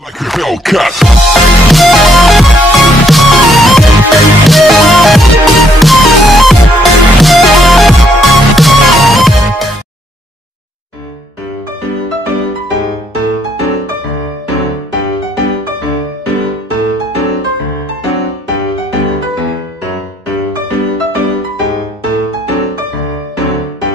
Like a Hellcat.